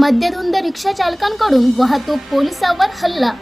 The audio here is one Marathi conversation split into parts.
मद्यधुंद रिक्षा चालकांकडून वाहतूक पोलिसावर हल्ला.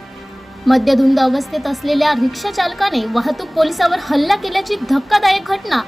मद्यधुंद अवस्थेत असलेल्या रिक्षा चालकाने वाहतूक पोलिसावर हल्ला केल्याची धक्कादायक घटना.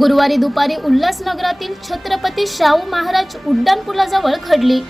गुरुवारी दुपारी उल्हासनगरातील छत्रपती शाहू महाराज उड्डाणपुलाजवळ घडली.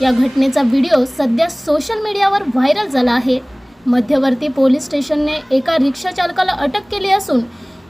या घटनेचा व्हिडिओ सध्या सोशल मीडियावर व्हायरल झाला आहे. मध्यवर्ती पोलीस स्टेशनने एका रिक्षा चालकाला अटक केली असून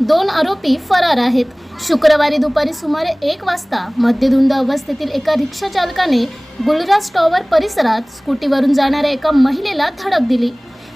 दोन आरोपी फरार आहेत. शुक्रवारी दुपारी सुमारे एक वाजता मध्यधुंद अवस्थेतील एका रिक्षा चालकाने गुलराज टॉवर परिसरात स्कूटीवरून जाणाऱ्या एका महिलेला धडक दिली.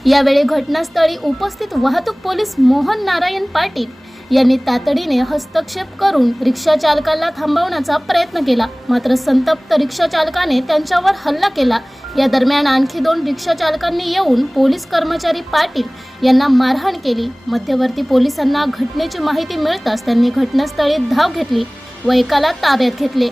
यावेळी घटनास्थळी उपस्थित वाहतूक पोलीस मोहन नारायण पाटील यांनी तातडीने हस्तक्षेप करून रिक्षा चालकाला थांबवण्याचा प्रयत्न केला. मात्र संतप्त रिक्षा चालकाने त्यांच्यावर हल्ला केला. या दरम्यान आणखी दोन रिक्षा चालकांनी येऊन पोलीस कर्मचारी पाटील यांना मारहाण केली. मध्यवर्ती पोलिसांना घटनेची माहिती मिळताच त्यांनी घटनास्थळी धाव घेतली व एकाला ताब्यात घेतले.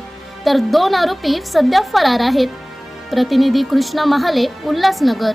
तर दोन आरोपी सध्या फरार आहेत. प्रतिनिधी कृष्णा महाले उल्हासनगर.